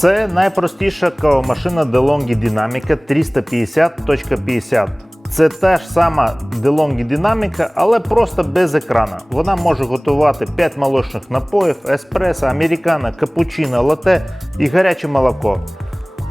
Це найпростіша кавомашина DeLonghi Dynamica 350.50. Це та ж сама DeLonghi Dynamica, але просто без екрана. Вона може готувати 5 молочних напоїв, еспресо, американо, капучино, лате і гаряче молоко.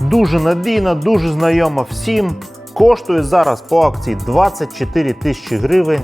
Дуже надійно, дуже знайома всім. Коштує зараз по акції 24 тисячі гривень.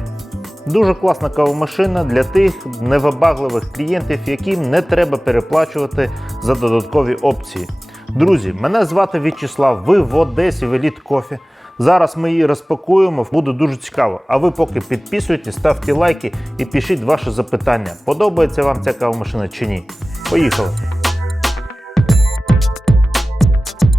Дуже класна кавомашина для тих невибагливих клієнтів, яким не треба переплачувати за додаткові опції. Друзі, мене звати В'ячеслав, ви в Одесі в Еліт Кофі. Зараз ми її розпакуємо, буде дуже цікаво. А ви поки підписуйтесь, ставте лайки і пишіть ваші запитання. Подобається вам ця кавомашина чи ні? Поїхали!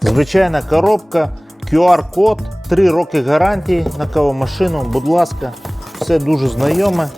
Звичайна коробка, QR-код, 3 роки гарантії на кавомашину, будь ласка, все дуже знайоме.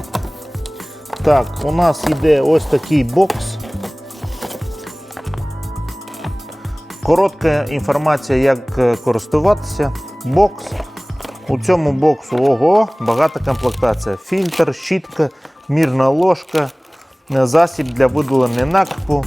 Так, у нас йде ось такий бокс. Коротка інформація, як е, користуватися. Бокс. У цьому боксу ого, багата комплектація. Фільтр, щітка, мірна ложка, е, засіб для видалення накипу,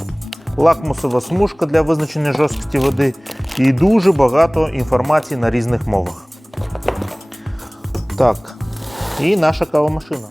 лакмусова смужка для визначення жорсткості води і дуже багато інформації на різних мовах. Так, і наша кавомашина.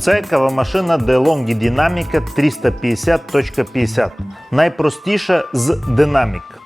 Це кавомашина DeLonghi Dynamica 350.50. Найпростіша з динамік.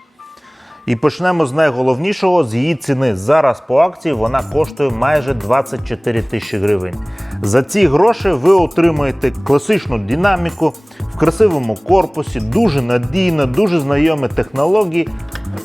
І почнемо з найголовнішого з її ціни. Зараз по акції вона коштує майже 24 тисячі гривень. За ці гроші ви отримаєте класичну динаміку в красивому корпусі, дуже надійно, дуже знайомі технології,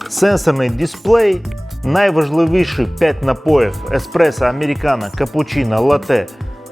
сенсорний дисплей, найважливіші 5 напоїв: еспресо, американо, капучино, лате,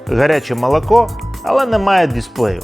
гаряче молоко, але немає дисплею.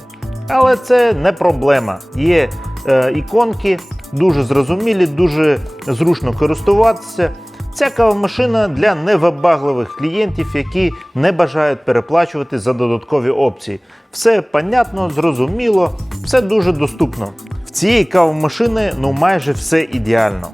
Але це не проблема. Є е, іконки, дуже зрозумілі, дуже зручно користуватися. Ця кавомашина для невибагливих клієнтів, які не бажають переплачувати за додаткові опції. Все понятно, зрозуміло, все дуже доступно. В цієї кавомашини ну майже все ідеально.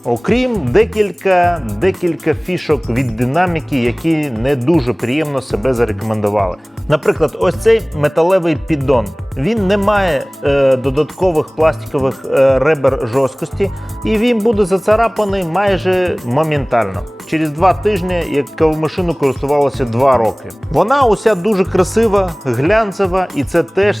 Окрім декілька, декілька фішок від динаміки, які не дуже приємно себе зарекомендували. Наприклад, ось цей металевий піддон. Він не має е, додаткових пластикових е, ребер жорсткості, і він буде зацарапаний майже моментально. Через два тижні, як кавомашину користувалося два роки. Вона уся дуже красива, глянцева, і це теж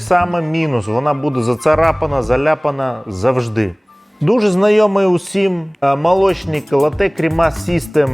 саме мінус. Вона буде зацарапана, заляпана завжди. Дуже знайомий усім е, молочник лате Кріма System,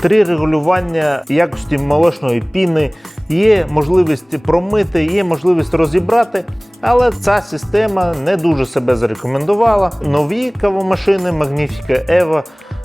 три регулювання якості молочної піни. Є можливість промити, є можливість розібрати, але ця система не дуже себе зарекомендувала. Нові кавомашини Magnifica Evo,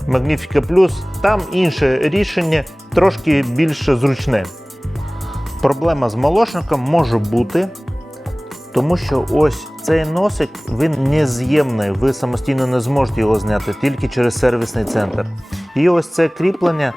Magnifica Plus, там інше рішення, трошки більш зручне. Проблема з молочником може бути, тому що ось цей носик він нез'ємний, ви самостійно не зможете його зняти тільки через сервісний центр. І ось це кріплення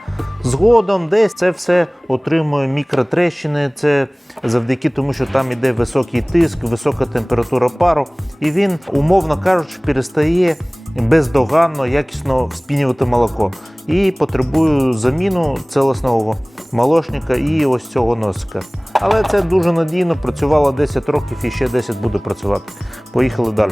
згодом десь це все отримує мікротрещини. Це завдяки тому, що там іде високий тиск, висока температура пару, і він, умовно кажучи, перестає бездоганно якісно вспінювати молоко. І потребує заміну целесного молочника і ось цього носика. Але це дуже надійно, працювало 10 років і ще 10 буде працювати. Поїхали далі.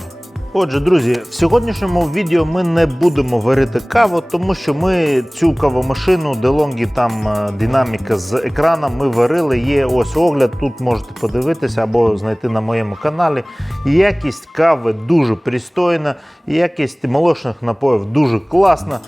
Отже, друзі, в сьогоднішньому відео ми не будемо варити каву, тому що ми цю кавомашину DeLonghi там е, динаміка з екраном ми варили. Є ось огляд. Тут можете подивитися або знайти на моєму каналі. Якість кави дуже пристойна, якість молочних напоїв дуже класна.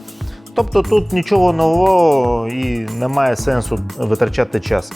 Тобто тут нічого нового і немає сенсу витрачати час.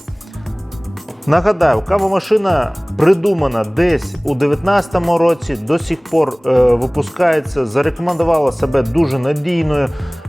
Нагадаю, кавомашина придумана десь у 2019 році, до сих пор е, випускається, зарекомендувала себе дуже надійною,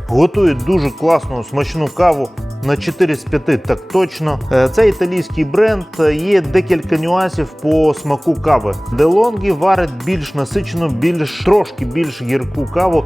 готує дуже класну смачну каву. На 4 з 5 так точно. Е, Це італійський бренд. Е, Є декілька нюансів по смаку кави. DeLonghi варить більш насичену, більш трошки більш гірку каву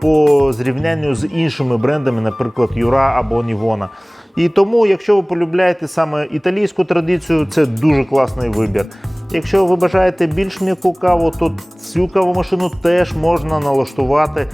по зрівнянню з іншими брендами, наприклад, Юра або Нівона. І тому, якщо ви полюбляєте саме італійську традицію, це дуже класний вибір. Якщо ви бажаєте більш м'яку каву, то цю кавомашину теж можна налаштувати.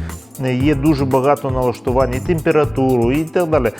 Є дуже багато налаштувань, і температуру, і так далі.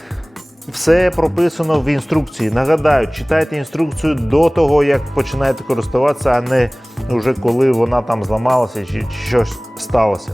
Все прописано в інструкції. Нагадаю, читайте інструкцію до того, як починаєте користуватися, а не вже коли вона там зламалася чи щось сталося.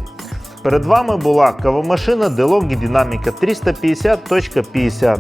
Перед вами була кавомашина DeLonghi Dynamica 350.50.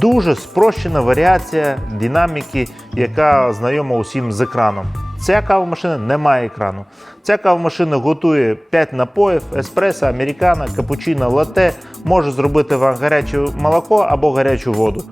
Дуже спрощена варіація динаміки, яка знайома усім з екраном. Ця кавомашина не має екрану. Ця кавомашина готує 5 напоїв: еспресо, американо, капучино, латте, може зробити вам гаряче молоко або гарячу воду.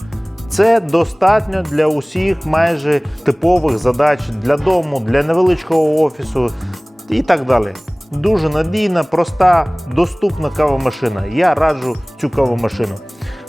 Це достатньо для усіх майже типових задач для дому, для невеличкого офісу і так далі. Дуже надійна, проста, доступна кавомашина. Я раджу цю кавомашину.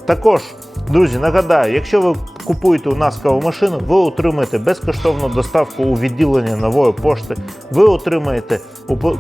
Також, друзі, нагадаю, якщо ви купуєте у нас кавомашину, ви отримаєте безкоштовну доставку у відділення нової пошти. Ви отримаєте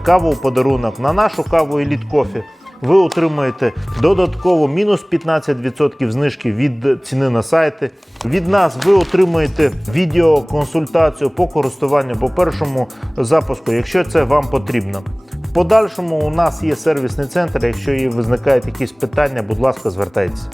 каву у подарунок на нашу каву Elite Coffee. Ви отримаєте додатково мінус 15% знижки від ціни на сайти. Від нас ви отримаєте відеоконсультацію по користуванню по першому запуску, якщо це вам потрібно. Подальшому у нас є сервісний центр. Якщо є виникають якісь питання, будь ласка, звертайтеся.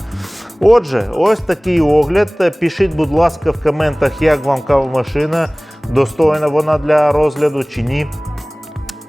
Отже, ось такий огляд. Пишіть, будь ласка, в коментах, як вам кавомашина, достойна вона для розгляду чи ні.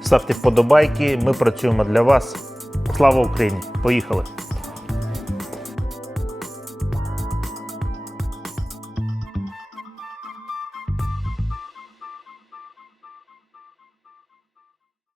Ставте вподобайки, ми працюємо для вас. Слава Україні! Поїхали!